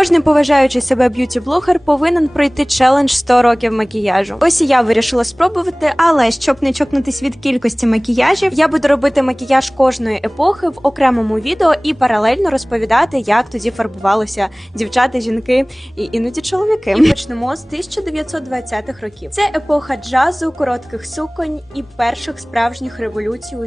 Кожний поважаючий себе б'юті-блогер повинен пройти челендж 100 років макіяжу. Ось і я вирішила спробувати, але щоб не чокнутись від кількості макіяжів, я буду робити макіяж кожної епохи в окремому відео і паралельно розповідати, як тоді фарбувалися дівчата, жінки і іноді чоловіки. І почнемо з 1920-х років. Це епоха джазу, коротких суконь і перших справжніх революцій у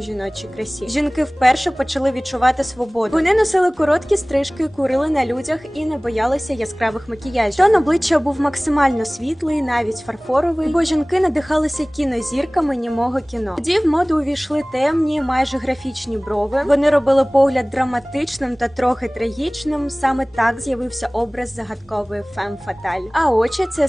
жіночій красі. Жінки вперше почали відчувати свободу. Вони носили короткі стрижки, курили на людях і не боялися яскравих макіяжів. Тон обличчя був максимально світлий, навіть фарфоровий, бо жінки надихалися кінозірками німого кіно. Тоді в моду увійшли темні, майже графічні брови. Вони робили погляд драматичним та трохи трагічним. Саме так з'явився образ загадкової фем фаталь. А очі це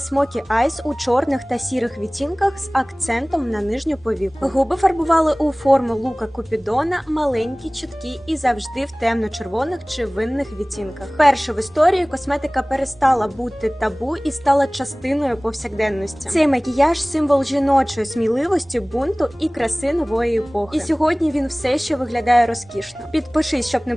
смокі айс у чорних та сірих відтінках з акцентом на нижню повіку. Губи фарбували у форму лука Купідона, маленькі, чіткі і завжди в темно-червоних чи винних відтінках. Перше в історії косметика перестала бути табу і стала частиною повсякденності. Цей макіяж символ жіночої сміливості, бунту і краси нової епохи. І сьогодні він все ще виглядає розкішно. Підпишись, щоб не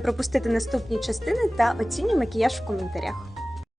пропустити наступні частини, та оцінюй макіяж в коментарях.